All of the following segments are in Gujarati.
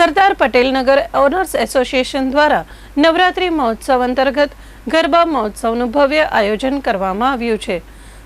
સરદાર પટેલ નગર ઓનર્સ એસોસિએશન દ્વારા નવરાત્રિ મહોત્સવ અંતર્ગત ગરબા મહોત્સવનું ભવ્ય આયોજન કરવામાં આવ્યું છે.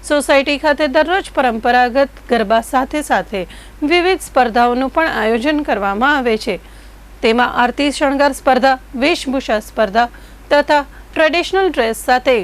સોસાયટી ખાતે દરરોજ પરંપરાગત ગરબા સાથે સાથે વિવિધ સ્પર્ધાઓનું પણ આયોજન કરવામાં આવે છે. તેમાં આરતી શણગાર સ્પર્ધા, વેશભૂષા સ્પર્ધા તથા ટ્રેડિશનલ ડ્રેસ સાથે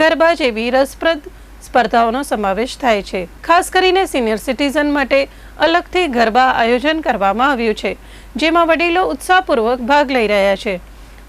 ગરબા જેવી રસપ્રદ સ્પર્ધાઓનો સમાવેશ થાય છે. ખાસ કરીને સિનિયર સિટીઝન માટે અલગથી ગરબા આયોજન કરવામાં આવ્યું છે, જેમાં વડીલો ઉત્સાહપૂર્વક ભાગ લઈ રહ્યા છે.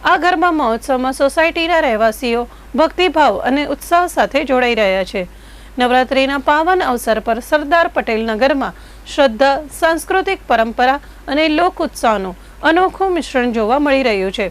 આ ગરબા મહોત્સવમાં સોસાયટીના રહેવાસીઓ ભક્તિભાવ અને ઉત્સાહ સાથે જોડાઈ રહ્યા છે. નવરાત્રિના પાવન અવસર પર સરદાર પટેલ નગરમાં શ્રદ્ધા, સાંસ્કૃતિક પરંપરા અને લોક ઉત્સાહનું અનોખું મિશ્રણ જોવા મળી રહ્યું છે.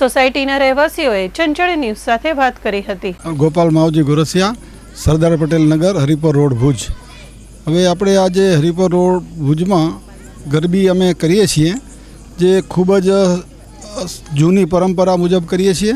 સોસાયટીના રહેવાસીઓએ ચંચળ ન્યૂઝ સાથે વાત કરી હતી. ગોપાલ માવજી ગોરસિયા સરદાર પટેલ નગર, હરિપર રોડ, ભુજ. હવે આપણે આજે હરિપર રોડ, ભુજમાં ગરબી અમે કરીએ છીએ, જે ખૂબ જ જૂની પરંપરા મુજબ કરીએ છીએ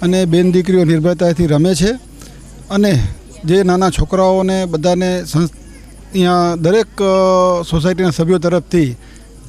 અને બેન દીકરીઓ નિર્ભયતાથી રમે છે અને જે નાના છોકરાઓને બધાને અહીંયા દરેક સોસાયટીના સભ્યો તરફથી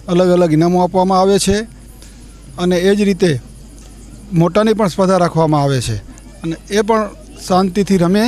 અલગ અલગ ઇનામો આપવામાં આવે છે અને એ જ રીતે મોટાની પણ સ્પર્ધા રાખવામાં આવે છે અને એ પણ શાંતિથી રમે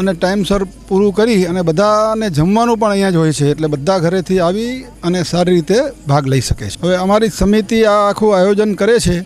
અને ટાઈમસર પૂરું કરી અને બધાને જમવાનું પણ અહીંયા જ હોય છે. એટલે બધા ઘરેથી આવી અને સારી રીતે ભાગ લઈ શકે છે. હવે અમારી સમિતિ આ આખું આયોજન કરે છે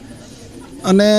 અને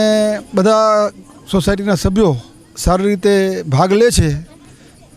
બધા સોસાયટીના સભ્યો સારી રીતે ભાગ લે છે.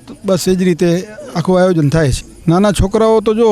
તો બસ એ જ રીતે આખું આયોજન થાય છે. નાના છોકરાઓ તો જો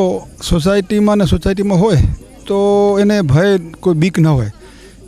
સોસાયટીમાં ને સોસાયટીમાં હોય તો એને ભય કોઈ બીક ન હોય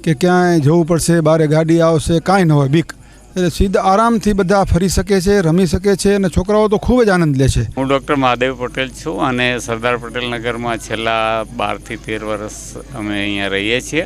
કે ક્યાંય જવું પડશે, બારે ગાડી આવશે, કાંઈ ન હોય બીક. એટલે સીધા આરામથી બધા ફરી શકે છે, રમી શકે છે અને છોકરાઓ તો ખૂબ જ આનંદ લે છે. હું ડૉક્ટર મહાદેવ પટેલ છું અને સરદાર પટેલ નગરમાં છેલ્લા બારથી તેર વર્ષ અમે અહીંયા રહીએ છીએ.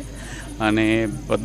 અને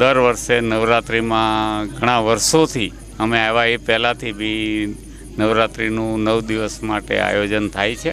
દર વર્ષે નવરાત્રિમાં ઘણા વર્ષોથી અમે આવ્યા. એ પહેલાંથી બી નવરાત્રિનું નવ દિવસ માટે આયોજન થાય છે.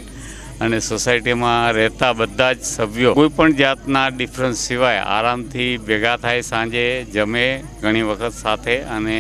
અને સોસાયટીમાં રહેતા બધા જ સભ્યો કોઈ પણ જાતના ડિફરન્સ સિવાય આરામથી ભેગા થાય, સાંજે જમે ઘણી વખત સાથે અને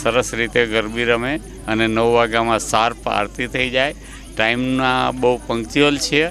સરસ રીતે ગરબી રમે અને નવ વાગ્યામાં શાર્પ આરતી થઈ જાય. ટાઈમના બહુ પંક્ચ્યુઅલ છે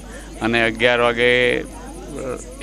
અને અગિયાર વાગે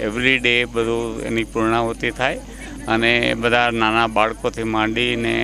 એવરી ડે બધું એની પૂર્ણાહુતિ થાય. અને બધા નાના બાળકોથી માંડીને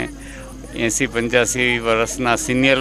એંસી પંચ્યાસી વર્ષના સિનિયર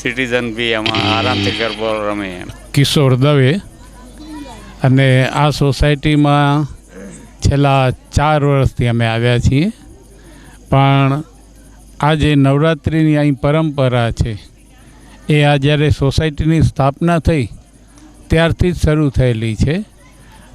સિટીઝન બી એમાં આરામથી ગરબો રમે એમ. કિશોર દવે અને આ સોસાયટીમાં છેલ્લા ચાર વર્ષથી અમે આવ્યા છીએ. પણ આ જે નવરાત્રિની અહીં પરંપરા છે. એ આ જ્યારે સોસાયટીની સ્થાપના થઈ, ત્યારથી જ શરૂ થયેલી છે.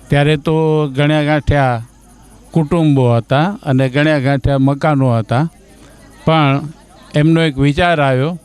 ત્યારે તો ગણ્યા ગાંઠ્યા કુટુંબો હતા અને ગણ્યા ગાંઠ્યા મકાનો હતા. પણ એમનો એક વિચાર આવ્યો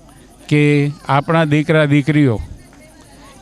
કે આપણા દીકરા દીકરીઓ,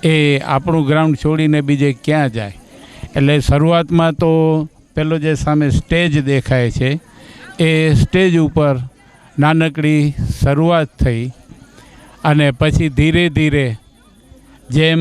એ આપણું ગ્રાઉન્ડ છોડીને બીજે ક્યાં જાય? એટલે શરૂઆતમાં તો પેલો જે સામે સ્ટેજ દેખાય છે, એ સ્ટેજ ઉપર નાનકડી શરૂઆત થઈ અને પછી ધીરે ધીરે જેમ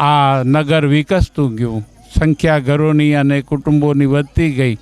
આ નગર વિકસતું ગયું, સંખ્યા ઘરોની અને કુટુંબોની વધતી ગઈ,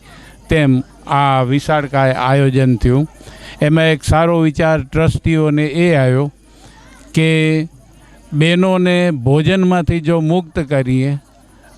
તેમ આ વિશાળકાય આયોજન થયું. એમાં એક સારો વિચાર ટ્રસ્ટીઓને એ આવ્યો કે બહેનોને ભોજનમાંથી જો મુક્ત કરીએ,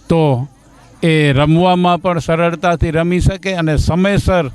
તો એ રમવામાં પણ સરળતાથી રમી શકે અને સમયસર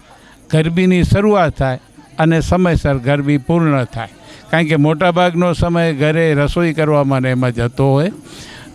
ગરબીની શરૂઆત થાય. અને સમયસર ગરબી પૂર્ણ થાય. કારણ કે મોટાભાગનો સમય ઘરે રસોઈ કરવામાં એમાં જતો હોય.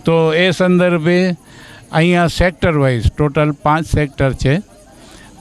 તો એ સંદર્ભે અહીંયા સેક્ટર વાઇઝ ટોટલ પાંચ સેક્ટર છે.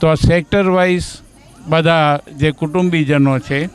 તો આ સેક્ટર વાઇઝ બધા જે કુટુંબીજનો છે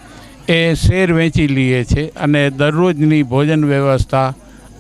એ શેર વેચી લઈએ છે અને દરરોજની ભોજન વ્યવસ્થા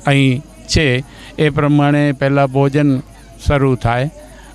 અહીં છે. એ પ્રમાણે પહેલાં ભોજન શરૂ થાય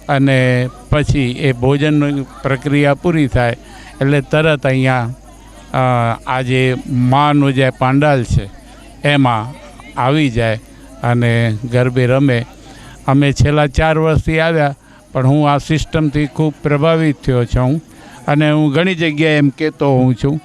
અને પછી એ ભોજનની પ્રક્રિયા પૂરી થાય એટલે તરત અહીંયા આ જે માનું જે પાંડાલ છે, એમાં આવી જાય અને ગરબે રમે. અમે છેલ્લા ચાર વર્ષથી આવ્યા, પણ હું આ સિસ્ટમથી ખૂબ પ્રભાવિત થયો છું. અને હું ઘણી જગ્યાએ એમ કહેતો હોઉં છું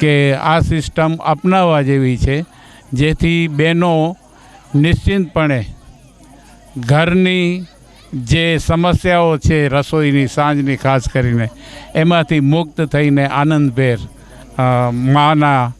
કે આ સિસ્ટમ અપનાવવા જેવી છે, જેથી બહેનો નિશ્ચિંતપણે ઘરની જે સમસ્યાઓ છે રસોઈની, સાંજની ખાસ કરીને, એમાંથી મુક્ત થઈને આનંદભેર માના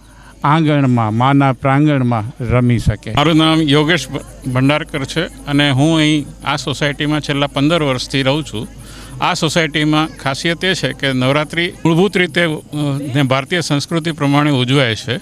આંગણમાં, માના પ્રાંગણમાં રમી શકે. મારું નામ યોગેશ ભંડારકર છે અને હું અહીં આ સોસાયટીમાં છેલ્લા પંદર વર્ષથી રહું છું. આ સોસાયટીમાં ખાસિયત એ છે કે નવરાત્રિ મૂળભૂત રીતે ભારતીય સંસ્કૃતિ પ્રમાણે ઉજવાય છે.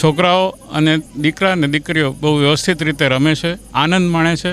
છોકરાઓ અને દીકરા અને દીકરીઓ બહુ વ્યવસ્થિત રીતે રમે છે, આનંદ માણે છે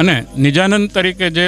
અને નિજાનંદ તરીકે જે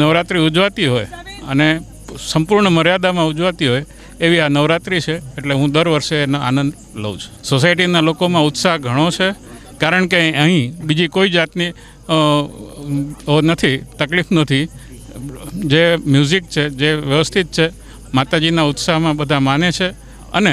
નવરાત્રિ ઉજવાતી હોય અને સંપૂર્ણ મર્યાદામાં ઉજવાતી હોય એવી આ નવરાત્રિ છે, એટલે હું દર વર્ષે એનો આનંદ લઉં છું. સોસાયટીના લોકોમાં ઉત્સાહ ઘણો છે, કારણ કે અહીં બીજી કોઈ જાતની નથી, તકલીફ નથી. જે મ્યુઝિક છે, જે વ્યવસ્થિત છે, માતાજીના ઉત્સાહમાં બધા માને છે અને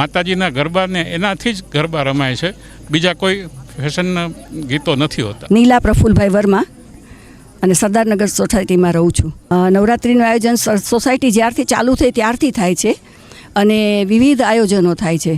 માતાજીના ગરબાને એનાથી જ ગરબા રમાય છે. બીજા કોઈ ફેશનના ગીતો નથી હોતા. નીલા પ્રફુલભાઈ વર્મા અને સરદારનગર સોસાયટીમાં રહું છું. નવરાત્રિનું આયોજન સોસાયટી જ્યારથી ચાલુ થઈ ત્યારથી થાય છે અને વિવિધ આયોજનો થાય છે.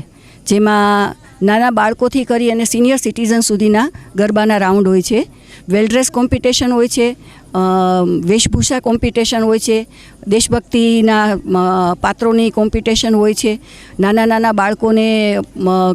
જેમાં નાના બાળકોથી કરી અને સિનિયર સિટીઝન સુધીના ગરબાના રાઉન્ડ હોય છે. વેલ ડ્રેસ કોમ્પિટિશન હોય છે વેશભૂષા કોમ્પિટિશન હોય છે, દેશભક્તિના પાત્રોની કોમ્પિટિશન હોય છે, નાના નાના બાળકોને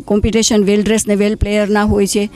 કોમ્પિટિશન વેલ ડ્રેસ ને વેલ પ્લેયરના હોય છે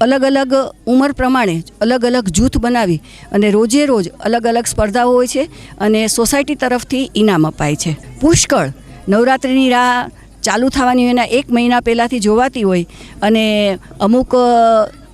અલગ અલગ ઉંમર પ્રમાણે અલગ અલગ જૂથ બનાવી અને રોજે રોજ અલગ અલગ સ્પર્ધાઓ હોય છે અને સોસાયટી તરફથી ઇનામ અપાય છે. પુષ્કળ નવરાત્રિની રાહ ચાલુ થવાની એના એક મહિના પહેલાંથી જોવાતી હોય અને અમુક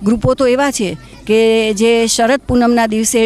ગ્રુપો તો એવા છે કે જે શરદ પૂનમના દિવસે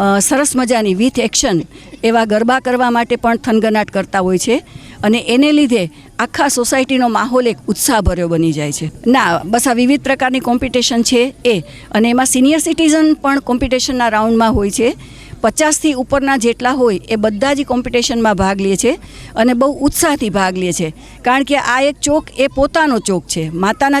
સરસ મજાની વિથ એક્શન એવા ગરબા કરવા માટે પણ થનગનાટ કરતા હોય છે અને એને લીધે આખા સોસાયટીનો માહોલ એક ઉત્સાહભર્યો બની જાય છે. ના, બસ આ વિવિધ પ્રકારની કોમ્પિટિશન છે એ અને એમાં સિનિયર સિટીઝન પણ કોમ્પિટિશનના રાઉન્ડમાં હોય છે. પચાસથી ઉપરના જેટલા હોય એ બધા જ કોમ્પિટિશનમાં ભાગ લે છે અને બહુ ઉત્સાહથી ભાગ લે છે. કારણ કે આ એક ચોક એ પોતાનો ચોક છે. માતાના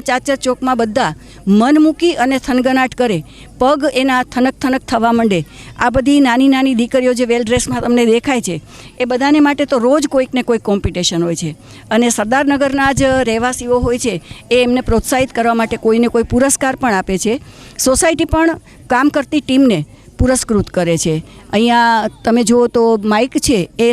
ચાચર ચોકમાં બધા મન મૂકી અને થનગનાટ કરે. પગ એના થનક થનક થવા માંડે. આ બધી નાની નાની દીકરીઓ જે વેલ ડ્રેસમાં તમને દેખાય છે, એ બધાને માટે તો રોજ કોઈક ને કોઈક કોમ્પિટિશન હોય છે. અને સરદારનગરના જ રહેવાસીઓ હોય છે, એ એમને પ્રોત્સાહિત કરવા માટે કોઈને કોઈ પુરસ્કાર પણ આપે છે. સોસાયટી પણ કામ કરતી ટીમને પુરસ્કૃત કરે છે. અહીંયા તમે જુઓ તો માઇક છે, એ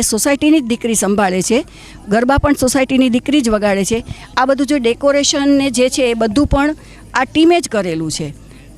સોસાયટીની જ દીકરી સંભાળે છે. ગરબા પણ સોસાયટીની દીકરી જ વગાડે છે. આ બધું જે ડેકોરેશન ને જે છે, એ બધું પણ આ ટીમે જ કરેલું છે.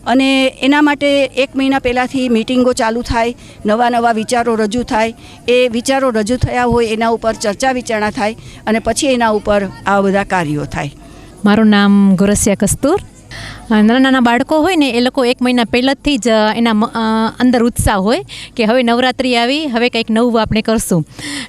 અને એના માટે એક મહિના પહેલાંથી મિટિંગો ચાલુ થાય, નવા નવા વિચારો રજૂ થાય. એ વિચારો રજૂ થયા હોય, એના ઉપર ચર્ચા વિચારણા થાય અને પછી એના ઉપર આ બધા કાર્યો થાય. મારું નામ ગોરસિયા કસ્તુર. નાના નાના બાળકો હોય ને એ લોકો એક મહિના પહેલાંથી જ એના અંદર ઉત્સાહ હોય કે હવે નવરાત્રિ આવી, હવે કંઈક નવું આપણે કરશું.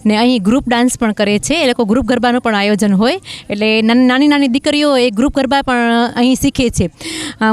ને અહીં ગ્રુપ ડાન્સ પણ કરે છે. એ લોકો ગ્રુપ ગરબાનું પણ આયોજન હોય. એટલે નાની નાની દીકરીઓ એ ગ્રુપ ગરબા પણ અહીં શીખે છે.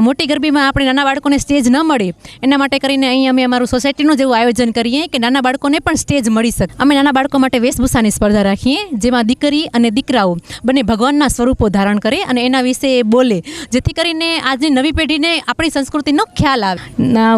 મોટી ગરબીમાં આપણે નાના બાળકોને સ્ટેજ ન મળે. એના માટે કરીને અહીં અમે અમારું સોસાયટીનું જેવું આયોજન કરીએ કે નાના બાળકોને પણ સ્ટેજ મળી શકે. અમે નાના બાળકો માટે વેશભૂષાની સ્પર્ધા રાખીએ, જેમાં દીકરી અને દીકરાઓ બંને ભગવાનના સ્વરૂપો ધારણ કરે અને એના વિશે બોલે. જેથી કરીને આજની નવી પેઢીને આપણી સંસ્કૃતિનો ખ્યાલ આવે.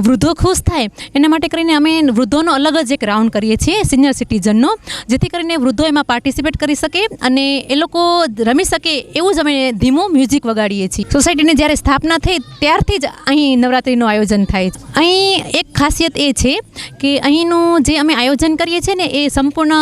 વૃદ્ધો ખુશ થાય. એના માટે કરીને અમે વૃદ્ધોનો અલગ જ એક રાઉન્ડ કરીએ છીએ, સિનિયર સિટીઝનનો, જેથી કરીને વૃદ્ધો એમાં પાર્ટિસિપેટ કરી શકે અને એ લોકો રમી શકે એવું જ અમે ધીમું મ્યુઝિક વગાડીએ છીએ. સોસાયટીની જ્યારે સ્થાપના થઈ ત્યારથી જ અહીં નવરાત્રિનું આયોજન થાય છે. અહીં એક ખાસિયત એ છે કે અહીંનું જે અમે આયોજન કરીએ છીએ ને, એ સંપૂર્ણ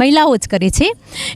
મહિલાઓ જ કરે છે.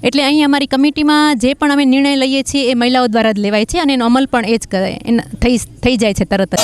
એટલે અહીં અમારી કમિટીમાં જે પણ અમે નિર્ણય લઈએ છીએ એ મહિલાઓ દ્વારા જ લેવાય છે અને એનો અમલ પણ એ જ એના- થઈ થઈ જાય છે તરત જ.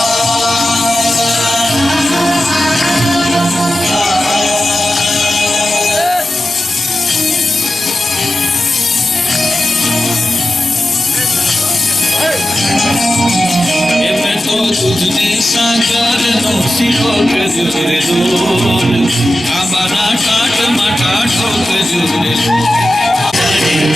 એમે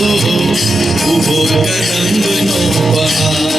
ઊભો પહાડ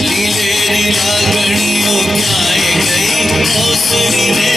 લીલેરી લાગણીઓ ક્યાંય ગઈ ઓસરીને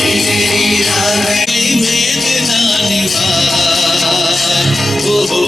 લીલેરી લાગણી વેદનાની વાત ઓહો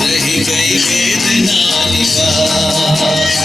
રહી ગઈ વેદનાની વાત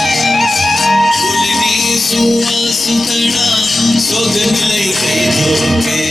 ફૂલની સુવાસ તણા સોગન લઈ ગઈ તો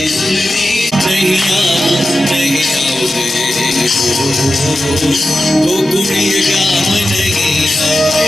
આવે ગોકુળીય ગામ નહીં આવે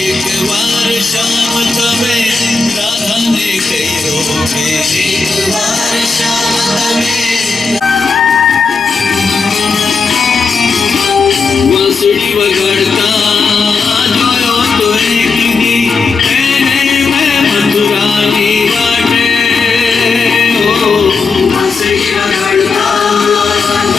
એક વાર શ્યામ તમે રાધાને કહ્યો કે એક વાર વાંસળી વગાડતા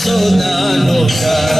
જસોદાનો કારો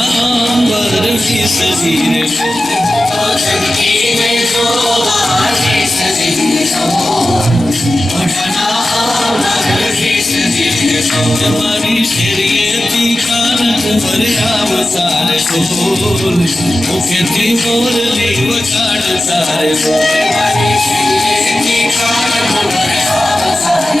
તમારી શેરીએથી કાનક ભર્યા તારે બોલ મુખેથી મોરલી વગાડ તારે બોલ શેરીએથી કાનક ભર્યા તારે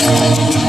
બોલ